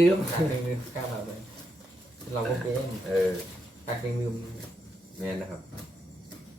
ดื่มการเครื่องดื่มกล้าแบบเลยเราก็เป็นเออการเครื่องดื่มแมนนะครับ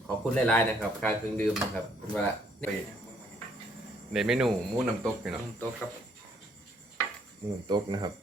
ขอบคุณหลายๆนะครับ ค่าเครื่องดื่มนะครับเป็นว่าไปในเมนูหมูน้ำตกพี่น้องโต๊ะครับหมูน้ำตกนะครับ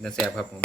เนื้อแสบครับผม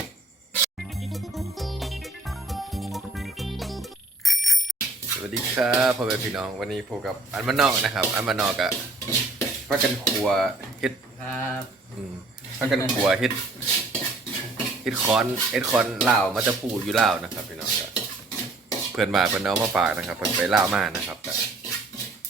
สวัสดีครับพ่อแม่พี่น้องวันนี้พบกับอันมานอกนะครับ อันมานอกอะ พักกันครัวเฮ็ดครับอืมพักกันครัวเฮ็ดเฮ็ดคอนเฮ็ดคอนลาวมาจะปูอยู่ลาวนะครับพี่น้องก็เพื่อนมาเพื่อนเอามาฝากนะครับเพื่อนไปลาวมานะครับก็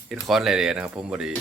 เฮ็ดคอนอะไรๆนะครับ ผมบ่ได้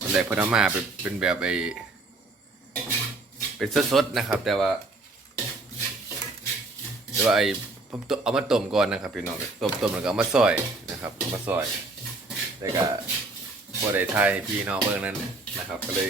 ตอนแรกเพิ่นเอามาเป็นเป็นแบบไอ้เป็นสดๆนะครับ แต่ว่าแต่ว่าไอ้ผมตเอามาต้มก่อนนะครับพี่น้องต้มต้มแล้วก็เอามาซอยนะครับเอามาซอยแล้วก็ พอได้ทายให้พี่น้องเบิ่งนั้นนะครับ ก็เลย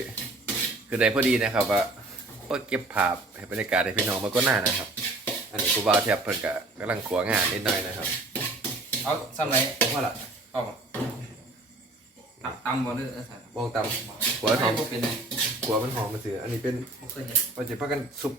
คือได้พอดีนะครับว่าก็เก็บภาพให้บรรยากาศให้พี่น้องมาก็น่านะครับ อันนี้ครูบาแทบเพิ่นก็กำลังขัวงานนิดหน่อยนะครับ เอาซ้ำไรว่าล่ะเอาตับตำบ่เด้อใส่วงตำหัวหอมบ่เป็นหัวมันหอมมันสืออันนี้เป็นบ่เคยเห็นว่าจะพักกันซุป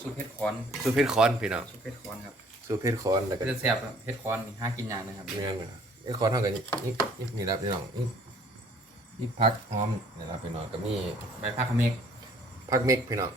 สูตรเผ็ดคอนซุปเผ็ดคอนพี่น้องสูตรเผ็ดคอนครับซุปเผ็ดคอนแล้วก็เนื้อแสบครับเผ็ดคอนนี่หากินยากนะครับนี่นนะครับ ไอ้คอนเท่ากันนี่นี่นี่นี่ครับพี่น้องนี่นี่พักหอมนี่ครับพี่น้องก็มีใบผักขะเมกพักเมกพี่น้อง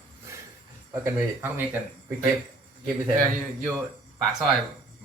พักกันไปผักเมกกันไปเก็บเก็บไปเอใส่ออยู่อยู่ปากซอย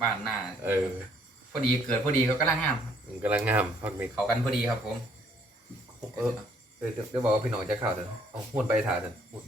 บ้านหน้าเออพอดีเกิดพอดีเขากำลังงามมันกำลังงามพักเมกเขากันพอดีครับผมเออเออเดี๋ยวเดี๋ยวบอกว่าพี่น้องจะเข้าเถอะเอาหุ่นไปถ่ายเถอะหุ่น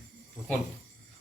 หุ่น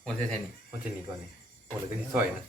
หุ่นเส้นๆนี่หุ่นจะหนีก่อนนี่หุ่นเลยเป็นที่ซอยนะ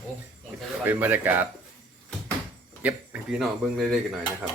โอ้หุ่นเส้นๆเป็นบรรยากาศ เก็บให้พี่น้องเบิ้งเรื่อยๆกันหน่อยนะครับ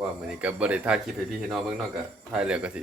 ว่าเหมือนกับบริถ่าคลิปให้พี่น้องเบิ้งนอกกับถ่ายแล้วก็สิ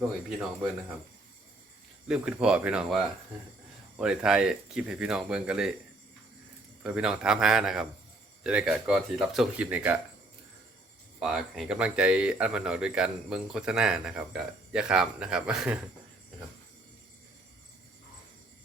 ลงให้พี่น้องเบิ้งนะครับลืมขึ้นพอพี่น้องว่าบริถ่ายคลิปให้พี่น้องเบิ้งก็เลย เพื่อพี่น้องถามหานะครับ จะได้กับก่อนที่รับชมคลิปนี้ก็ฝากให้กำลังใจอันมันนอกด้วยกันเบิ่งโฆษณานะครับก็อย่าขามนะครับ นะครับ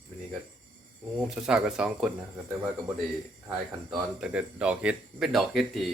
วันนี้ก็ งูสาวๆกันสองคนนะครับแต่ว่าก็บ่ได้ถ่ายขั้นตอนแต่แต่ดอกเฮ็ดเป็นดอกเฮ็ดที่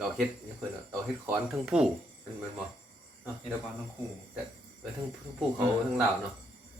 ดอกเฮ็ดนี่เพิ่นว่าดอกเฮ็ดขอนทั้งผู้เป็นแม่นบ่เฮ็ดคอนทั้งคู่แต่เออทั้งทั้งผู้เขาทั้งลาวเนาะ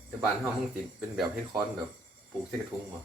แต่บ้านเฮามันสิเป็นแบบเฮ็ดคอนแบบปลูกใส่กระทุงบ่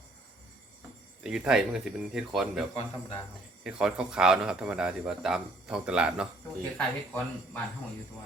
แต่อยู่ไทยมันก็สิเป็นเฮ็ดคอนแบแบบบคอนธรรมดาครับเฮ็ดคอนขาวๆเนาะครับธรรมดาที่ว่าตามท้องตลาดเนาะพวกที่เฮ็ดคล้ายเฮ็ดคอนบ้านเฮาอยู่ตัว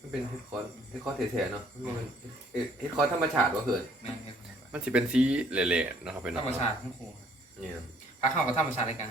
มันเป็นเฮ็ดคอนเฮ็ดคอนแท้ๆเนาะมันเป็นเฮ็ดเฮ็ดคอนธรรมชาติบ่เกินแม่นเฮ็ดคอนมันสิเป็นสีแหล่ๆเนาะครับพี่ธน้รองรมชาติทั้งคู่ครับเนี่ยพักเข้ากับธรรมชาติด้วยกัน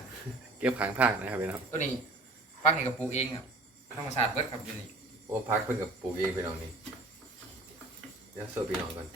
เก็บข้างทางนะครับพี่น้องตัวนี้พักนี่ก็ปลูกเองครับธรรมชาติเบิดครับอยู่นี่โอ้พักเพิ่นกับปลูกเองพี่น้องนี่เดี๋ยวเสิร์ฟพี่น้องก่อน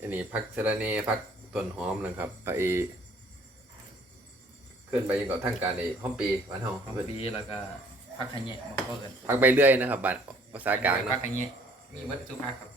อันนี้ผักสะระแหน่ผักต้นหอมนะครับไปเคลื่อนไปยังเกาะทางการในห้อมปีบ้านเฮาของเพิ่น ปีแล้วก็ พักขะแยะบ่ก็เอิ้นผักใบเลื่อยนะครับบ้านภาษากลางพัเนาะกขะแยะมีวัตถุพักครับ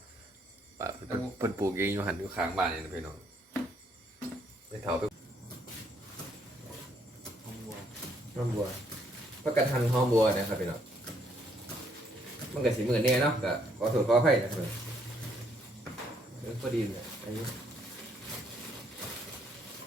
ป่าเพิ่นเพิ่นปลูกเองอยู่หันอยู่ข้างบ้านนี่นะพี่น้องไปเถาไปหอมบัวผักกระทันหอมบัวนะครับพี่น้องมันก็สิมื้อแน่เนาะก็ขอโทษขออภัยนะครับเออพอดีเลยอันนี้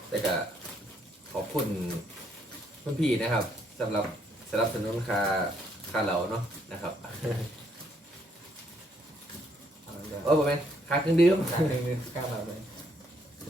แต่ก็ขอบคุณคุณพี่นะครับสำหรับ สนับสนุนค่าค่าเหลาเนาะนะครับเออผมเป็นค่าเครื่องดื่มการเครื่องดื่มกล้าแบบเลย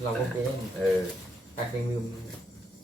เราก็เป็นเออการเครื่องดื่ม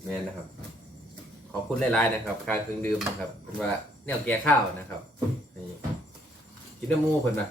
แมนนะครับ ขอบคุณหลายๆนะครับ ค่าเครื่องดื่มนะครับเป็นว่าแนวแก่ข้าวนะครับนี่กินน้ำมูเพิ่นนะ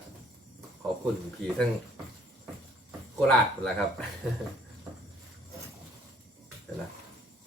ขอบคุณพี่ทั้งโคราชเพิ่นละครับเห็นละ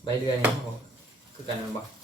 ใบเดือนนี่เขาคือกันแมันบ่ก็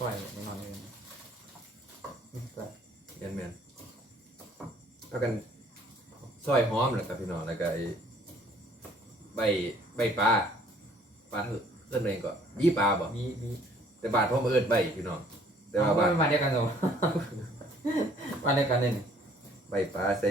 ซอยแน่นอนเลยนี่ก็แมนแมนแล้วกันซอยหอมแหละครับพี่น้องแล้วก็ไอ้ใบใบปลาปลาเถอะเอิ้นเองก็ยี่ปลาบ่มีมีแต่บาทพ่อมาเอิ้นใบพี่น้องแต่ว่าบาทเอมาเดียวกันเหรอมาเดียวกันเลยนี่ใบปลาใส่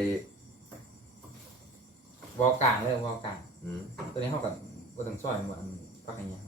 วอลกลางเลยวอลกลางอืมตัวนี้เขากับตัวถึงซอยเหมือนพักอย่างเงี้ย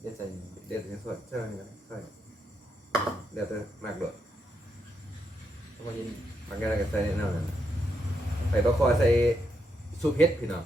เดี๋ยวใส่เด็ดในส่วนใช่ไหมครับใช่เดี๋ยวจะมากโดดตัวเย็นมันก็จะใส่แน่นอนใส่ปลาคอใส่ซุปเห็ดพี่น้อง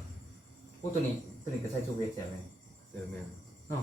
พูดตัวนี้ตัวนี้จะใส่ชูเวทใช่ไหมเออแม่นอ๋อ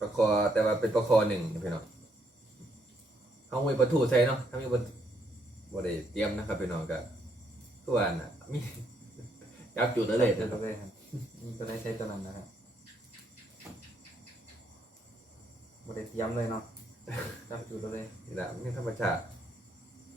ปลาคอแต่ว่าเป็นปลาคอหนึ่งพี่น้องเขามีประตูใส่เนาะถ้ามีประตูบ่ได้เตรียมนะครับพี่น้องก็ทุกวันน่ะมีจับจุดแล้วเลยนะครับเลยครับนี่ตัวได้ใช้ตัวนั้นนะครับ บริเตรียมเลยเนาะจับจุดเลยนี่แหละมันธรรมชาติ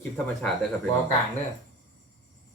คลิปธรรมชาติได้อครับพี่วน้อองลกลางเด้อ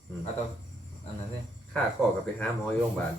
อืมเอาตัวอันนั้นเนี่ยค่าข้อกับไปหาหมออยู่โรงพยาบาล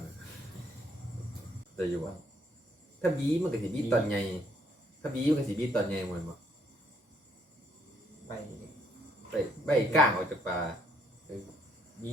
แต่อยู่ว่าถ้าบีมันก็สิบีตอนใหญ่ถ้าบีมันก็สิบีตอนใหญ่หมดบ่ไปใบใบก้างออกจากปลาบี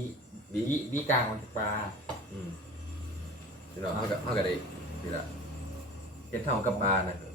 บีบีกลางมันปลาอืมพี่น้องเฮาก็เฮาก็ได้นี่ล่ะเฮ็ดเท่ากับปลานะใส่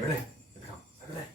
ไปเลยเฮ็ดเท่าใส่ไปเลย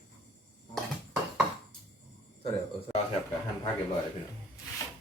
เท่าเดี๋ยวเออซาแทบกับหั่นผักเรียบร้อยแล้วพี่น้อง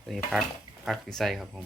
ตัวนี้พักพักที่ใส่ครับผม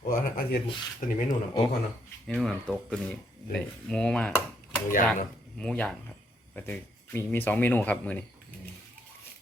โอ้อันอันเฮ็ดตัวนี้เมนูน้ำโอ้เขาเนาะนี่เหมือนตกตัวนี้เลยหมูมากหมูย่างเนาะหมูย่างครับก็จะมีมีสองเมนูครับมือนี้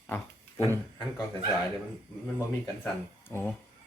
เอาปรุหั่นงหั่นกองสายๆเนี่ยมันมันบ่มีกันสั่นโอ้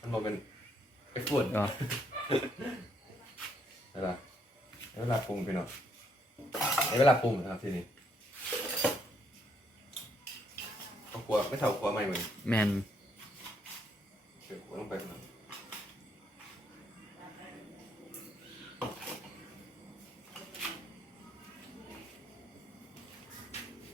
มันบ่เป็นไอ้ฝุ่นก็เวลาเวลาปรุงพี่น้องในเวลาปรุงนะครับทีนี้ เอาขัวไม่เท่าขัวใหม่เหมือนแมนเดี๋ยวขัวลงไปก่อน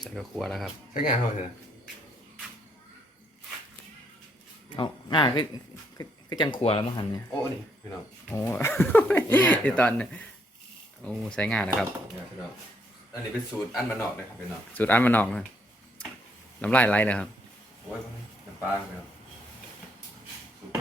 ใส่กระครัวแล้วครับใช้งานเท่าไหร่นะเอาง่ายคือคือคือจังครัวแล้วมั้งหันเนี่ยโอ้นี่พี่น้องโอ้ง่ายที่ตอนเนี่ยโอ้ใช้งานนะครับนี่พี่น้องอันนี้เป็นสูตรอันมานนอกนะครับพี่น้อง สูตรอันมันออกนะ น้ำลายไหลเลยครับโอ้ยน้ำปลาพี่น้องสูตร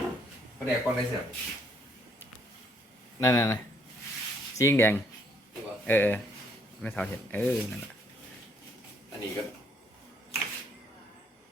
ประเดี๋ยวก่อนได้เสียบนั่นนั่นนั่นสีแดงดีกว่าๆเออเออไม่เท่าเห็น เออนั่นแหละอันนี้ก็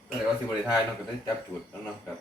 ก็เลยว่าสิบริทายเนาะก็ได้จับจุดแล้วเนาะแบบ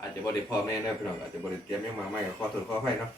อาจจะบริพร้อมแน่เนาะพี่น้องอาจจะบริเตรียมยังมาไม่กับข้อทุนข้อไฟเนาะ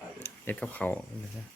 อาจจะเฮ็ดกับเขาวเลยนะ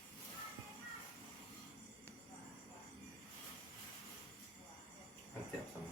มันเสียบสม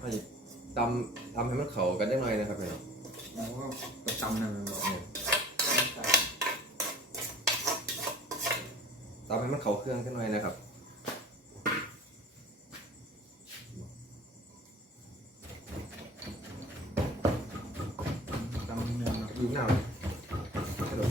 อันนี้ ตำตำให้มันเข้ากันได้หน่อยนะครับพี่น้องโอ้ประจำนั่นบอกตำให้มันเข้าเครื่องกันหน่อยนะครับจำเนื้อดูหน้าฮัลโหล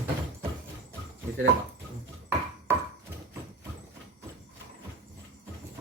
นี่จะได้ปะ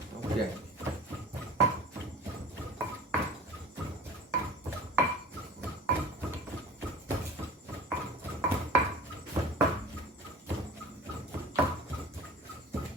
เอาเสียง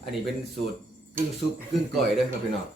อันนี้ เป็นสูตรกึ่งซุปกึ่งก่อยเด้วยครับพี่น้อง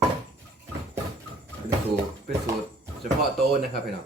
เป็นสูตรเป็นสูตรเฉพาะโต๊ะนะครับพี่น้อง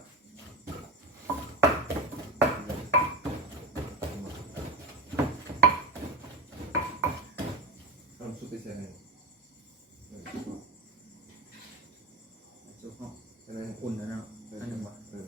ทำซุปไปใส่ไหนซุปเนาะใส่ไหนอุ่นแล้วเนาะอันหนึ่งปะเออ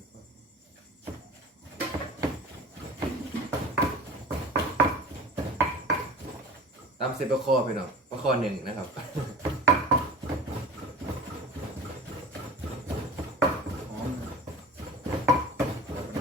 ตามเซปปะคอพี่น้อง ประคอหนึ่งนะครับ หอม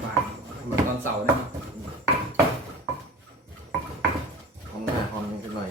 บานเหมือนตอนเสาร์เนี่ยเนาะหอมหน้าหอมนิดหน่อย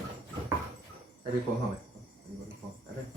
ให้พี่พงหอมไหมพี่พงเอาเลย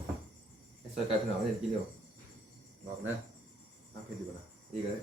ให้สวยกันพี่น้องไม่ได้กินเร็วบอกนะเอาเพชรดีกว่านะดีกว่าเลย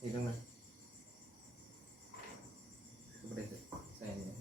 นี่ต้องนะ ไม่ได้ใส่นี่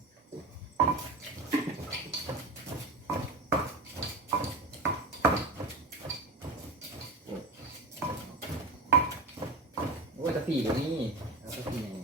โอ้ยตะผีอยู่นี่แล้วตะผีไง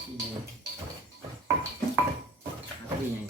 ที่นี่ ตะผีไง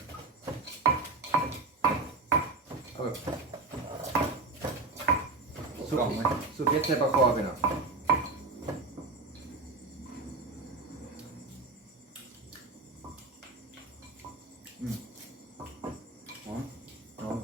เอาแบบกล่องไหมสูตรเพชรใส่ปลาคอพี่น้องหอมหอม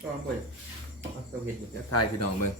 ก็ลองเปิดเอาเซอร์วิสอยู่เดี๋ยวทายพี่น้องมึง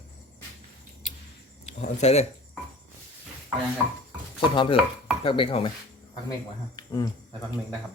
เอาใส่เลยเอายังครับโคตรหอมเถอะพักเป็นเข้าไหมพักเมกไว้ฮะ อืมใส่พักเมกได้ครับ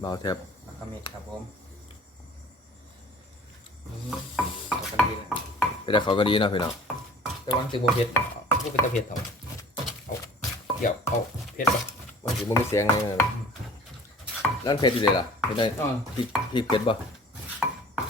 เบาแทบพักเมกครับผมนี่เอากันดีเลยไปแต่เขาก็ดีเนาะพี่น้องแต่วางจือโบเพชรพูดเป็นตะเพชรเถอะเอาเดี๋ยวเอาเพชรปะว่าสิบ่มีเสียงไงนะนั่นเผ็ดอยู่เลยล่ะเผ็ดได้อ๋อพริกพริกเผ็ดบ่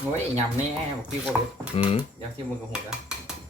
โอ้ยยำนี่บอกพี่โคตรอืมอยากชิมมึงกับหูแล้ว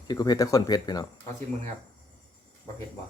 พริกก็เผ็ดแต่คนเผ็ดพี่น้องเขาชิมมึงครับบ่เผ็ดบ่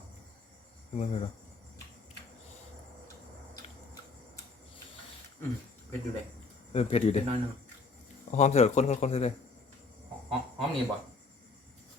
มันเผ็ดบ่ อืมเผ็ดอยู่เลยเออเผ็ดอยู่เผ็เด้ดน้อยหนึงเอาหอมใส่รถคนคนคนใส่เลยหอมหอมนี่บ่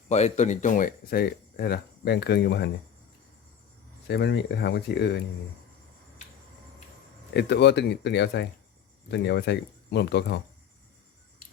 บ่ไอ้ตัวนี้จงไว้ใส่ได้ล่ะแบ่งเครื่องอยู่มาหั่นนี่ใส่มันมีเออหางมันสิเออนี่นี่ไอ้ตัวว่าตัวนี้ตัวนี้เอาใส่ตัวนี้เอาไว้ใส่หมุนำตัวเขา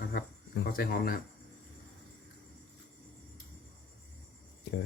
นะครับเขาใส่หอมนะครับ เออ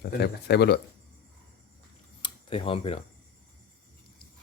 ตัวใส่นี้ล่ะใส่บะรดใส่หอมพี่น้องอ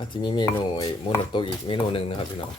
าจจะมีเมนูไอ้หมุนำตัวอีกเมนูหนึ่งนะครับพี่น้อง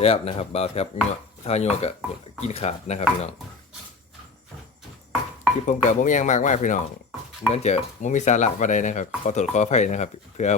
แยบนะครับบาวแท็บเนาะถ้าโยกะกินขาดนะครับพี่น้องที่ผมกับผมยังมากมากพี่น้องเหมือนจะมุมีสาระประใดนะครับขอโทษขออภัยนะครับ เพื่อ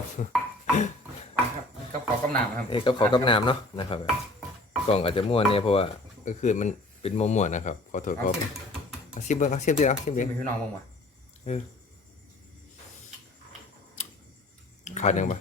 มาครับกับขอกำนำครับเอ้ยก็ขอกำน้ำเนาะนะครับกล่องอาจจะม่วนเนี่ยเพราะว่าก็คือมันเป็นมัวม่วนๆนะครับขอโทษขอเอาสิเอาซิมเบิ้งเอาซิมดิเอาซิมเดี๋เบิ้ยวงมีพี่น้องบ้างวะ เออ ขาดยังปะ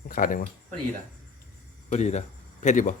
มันขาดยังปะพอดีล่ะพอดีแล้วเพชรดีบ่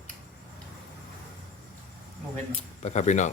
โมเผ็ดไปครับพี่น้อง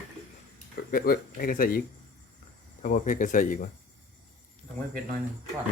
เว้ยเว้ยให้กระใส่อีก ถ้าพอเพชรกระใส่อีกวะต้องไม่เผ็ดน้อยหนึงก่อน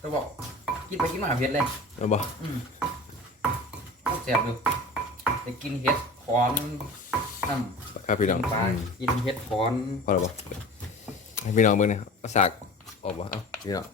จะบอกกินไปกินมาหาเผ็ดเลยเอาบ่อืมโคตรแซ่บเลยไปกินเห็ดขอนน้ำไปครับพี่น้องปลาอืมกินเห็ดขอนพอแล้วบ่ ให้พี่น้องเบิ่งเนี่ยเอาสากออกบ่เอาพี่น้อง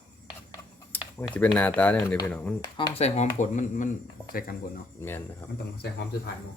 ว่าจะเป็นหน้าตาเนี่ยเดี๋ยวพี่น้องมันห้องใส่หอมผลมันมันใส่กันผลเนาะแม่นนะครับมันต้องใส่หอมสุดท้ายเนาะ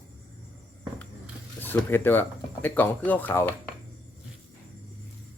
สูตรเผ็ดแต่ว่าในกล่องมันคือขาวๆอะ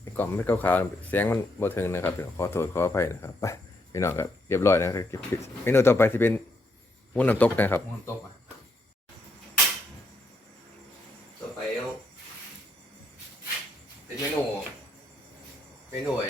ในกล่องมันไม่ขาวๆเสียงมันบ่ถึงนะครับพี่น้องขอโทษขออภัยนะครับไปพี่น้องครับเรียบร้อยนะครับเก็บคลิปเมนูต่อไปที่เป็นมุ้นน้ำตกนะครับมันตกอะต่อไปเอาเป็นเมนู เมนูไอ้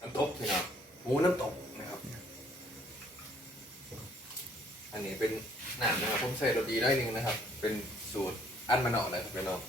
น้ำตกพี่น้องหมูน้ำตกนะครับ อันนี้เป็นน้ำนะครับผมใส่รสดีน้อยหนึงนะครับ เป็นสูตรอันมะนาวนะครับพี่น้อง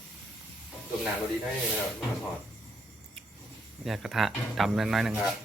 ต้มน้ำรสดีน้อยหนึงนะครับมาทอดอยากกระทะดำน้อยๆหนึ่งครับ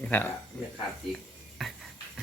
กระทะเนี่ยขาดจิก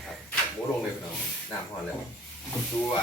ครับหมูลงเลยพี่น้องน้ำพอแล้วดูอ่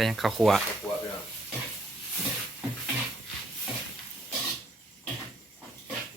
ะจะยังข้าวคั่วตะกัวพี่น้อง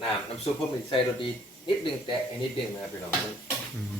น้ำน้ำซุปผมใส่รสดี นิดนึงแตะให้นิดนึงนะครับพี่น้องมันอืม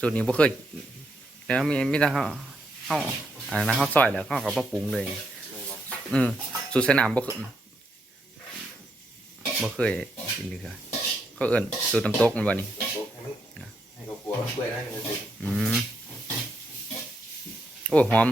สูตรนี้บ่เคยแล้วมีมีแต่เขาเขาอันนั้นเขาซอยแล้วเขาก็บ่ปรุงเลย อืมสูตรสนามบ่เคยบ่เคยกินเลยค่ะเขาเอิ้นสูตรน้ำตกมันวันนี้ โอเคมันให้เขากลัวมันเปื่อยได้หนึ่งสิอืมโอ้หอม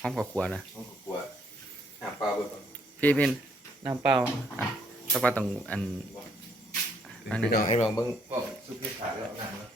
หอมกว่าขวดนะต้องกลัวน้ำเปล่าเบิดก่อนพี่เป็นน้ำเปล่าอะแต่ว่าต้องอัน อันนี้ พี่น้องให้ลองเบิ่งบอกซุปเผ็ดขาดแล้วน้ำแล้ว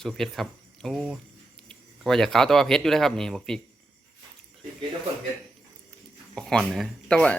สูตรเผ็ดครับโอ้ก็ว่าอยากขาวแต่ว่าเผ็ดอยู่เลยครับนี่บอกพี่พริกเผ็ดทุกคนเผ็ดบอกห่อนนะแต่ว่า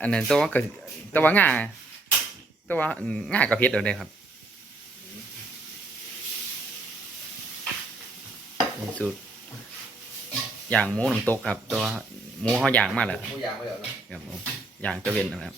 อันนั้นแต่ว่าก็แต่ว่าง่ายแต่ว่าอืมง่ายกับเผ็ดเดี๋ยวนี้ครับ นี่สูตรอย่างหมูน้ำตกครับแต่ว่าหมูเขาย่างมากเลยครับผู้ยางไม่เหลือเนาะครับผมอย่างจะเว้นนะครับ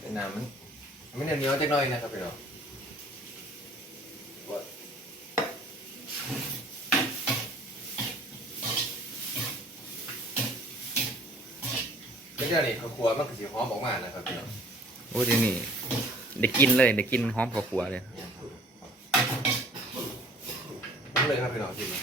เป็นน้ำมันมันเหนียวๆจักหน่อยนะครับพี่น้องกดเป็นเรื่องนี้ข้าวคั่วมันก็สิหอมออกมานะครับพี่น้องโอ้ทีนี่ได้กินเลยได้กินหอมข้าวคั่วเลยนี่ เลยครับพี่น้องกินมา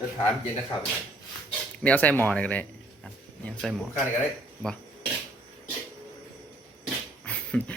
จะถามเย็นนะครับนี่เอาใส่หม้อเลยก็ได้ครับนี่เอาใส่หม้อข้าวนี่ก็ได้บ่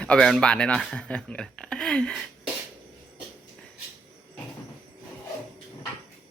เอาแบบบานๆได้เนาะ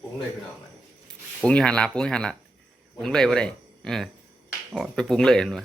ปรุงเลยพี่น้องนะปรุงอยู่หันละปรุงอยู่หันละปรุงเลยว่าได้เออโอ้ไปปรุงเลยหนู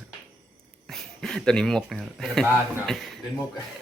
ตัวนี้หมกนะครับเป็นปลาพี่น้องเป็นมุกปลาแล้วก็ผ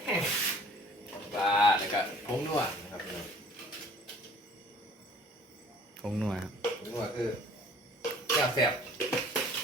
งนัวนะครับพี่น้องผงนัวครับผงนัวคือแซ่บแซ่บ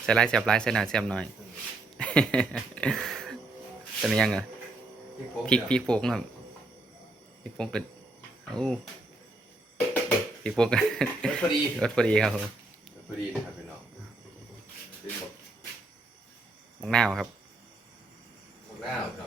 ส่หลายเสียบหลายใส่หน่อยเสียบหน่อยตอนนี้ยังเหรอพริกพริกโป่งครับพริกโป่งก็โอ้พริกโป่งก็พอดีรสพอดีครับผมพอดีนะครับพี่น้องเป็นแบบมังนาวครับหมกหน้าพี่น้อง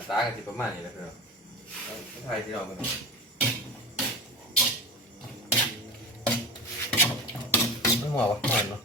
าตากันสิประมาณนี้แหละพี่น้องเอาไทยที่เรากันเนาะไม่หัววะหัวเนาะ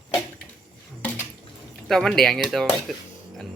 แต่ว่ามันแดงอยู่แต่ว่ามันคืออัน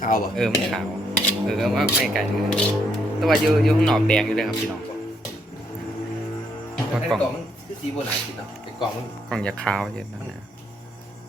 ข้าวป่ะเออมันขาวเออว่าไม่ไกลเลยแต่ว่าอยู่อยู่ข้างนอกแดงอยู่เลยครับพี่น้องไอ้กล่องมันคือสีบัวหนากินเนาะไอ้กล่องมันกล่องยาขาวเยอะนะ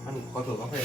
มันขอถูกก็เพื่อน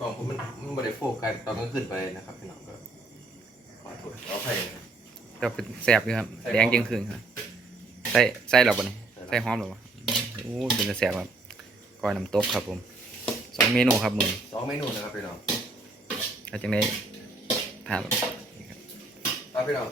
กล่องผมมันมันไม่ได้โฟกัสตอนกลางคืนไปนะครับพี่น้องก็ขอ โทษขออภัยนะครับแต่เป็นแสบอยู่ครับใส่แดงหอมยังคืนครับใส่ใส่หรอปะนี่ใส่หอมหรอวะโอ้เป็นแต่แสบครับก้อยน้ำตกครับผมสองเมนูครับมือสองเมนูนะครับพี่น้องแล้วจังได้ทานครับพี่น้อง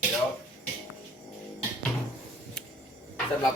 เดี๋ยวสำหรับ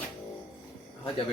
เขาจะไป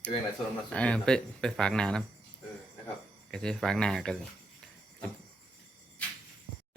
ไปเป็นอะไรโซนมาสุดเออไปไปฝากหนานะเออนะครับ ก็จะฝากหนากัน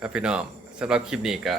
ครับพี่น้องสำหรับคลิปนี้ก็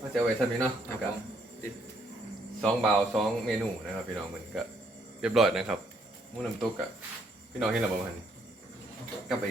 ก็จะเอาไว้สักนิดเนาะครับก็ผมติดสองบาวสองเมนูนะครับ พี่น้องเหมือนก็เรียบร้อยนะครับหมูน้ำตุ๊กอะพี่น้องเห็นเราประมาณนี้ก็ไป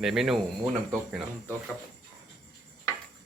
ในเมนูหมูน้ำตุ๊กพี่น้องน้ำตกครับ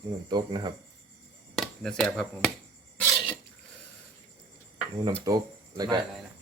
หมูน้ำตุ๊กนะครับเนื้อแสบครับผมหมูน้ำตุ๊กแล้วก็ไม่ไรนะ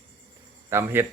ตำเห็ด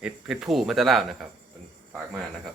เห็ดเห็ดผู้มัจจาราบนะครับเป็นฝากมานะครับ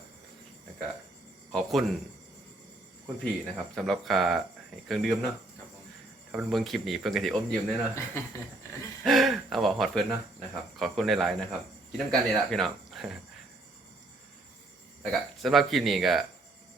แล้วก็ข อบคุณคุณพี่นะครับสำหรับค่าให้เครื่องดื่มเนาะครับผมถ้าเป็นเบิ่งคลิปนี้เพิ่นก็สิอมยิ้มแน่เนาะ เอาบอกฮอดเพิ่นเนาะนะครับ ขอบคุณหลายๆนะครับกินน้ำกันนี่ละพี่น้อง แล้วก็สำหรับคลิปนี้ก็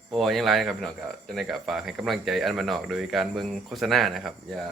บ่ว่าหยังไรนะครับพี่น้องก็จะได้ก็ฝากให้กำลังใจอันมานอกโดยการเบิ่งโฆษณานะครับ อย่า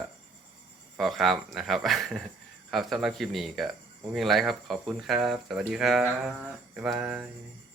ฝ่าข้ามนะครับ ครับสำหรับคลิปนี้ก็บ่มีหยังไรครับ ขอบคุณครับ สวัสดีครับ บ๊ายบาย